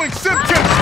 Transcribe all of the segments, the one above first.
Throwing Semtex!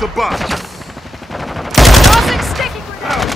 The box. Tossing sticky grenade!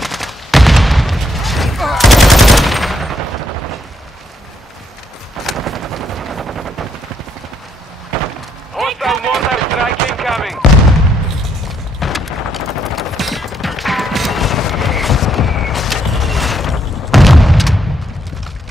Hostile mortar strike incoming.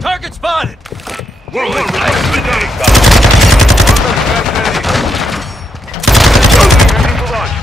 Target spotted! Whoa, whoa, relax. Ready to launch.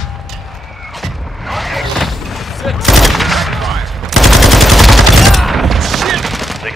Signal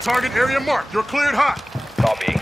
Target area marked. You're cleared hot. Copy.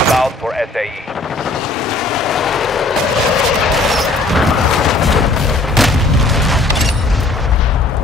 Inbound for SAE.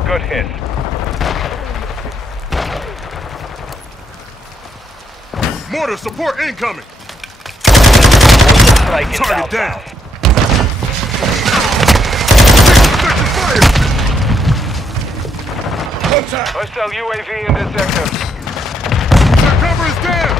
Good hit. Mortar support incoming. Strike Target down. Effective. Hostile UAV in this sector. Their cover is down.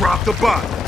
Drop the bot.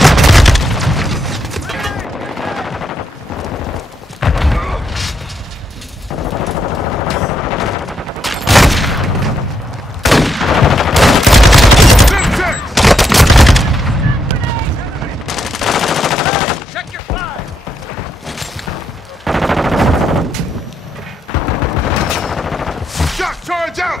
Shock charge out!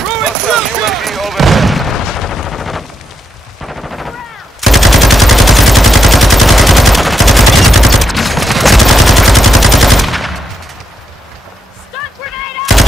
Hostile UAV overhead. Stun grenade out!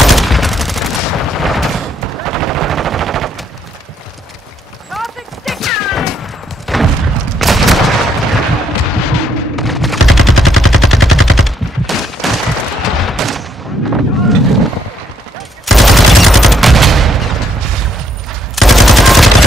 Tossing sticky grenade!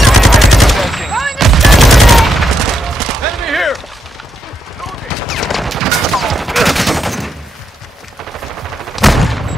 Throwing a stun grenade! Enemy here!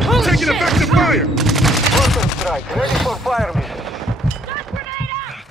Holy Taking effective fire! Mortar strike. Ready for fire mission. Stun grenade out!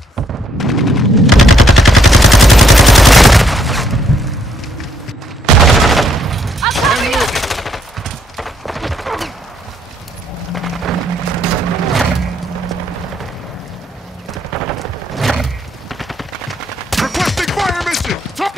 Up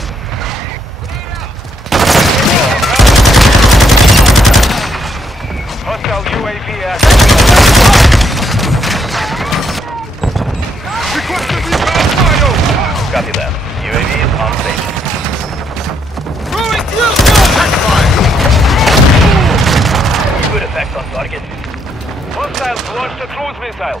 missile.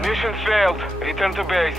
Mission failed. Return to base.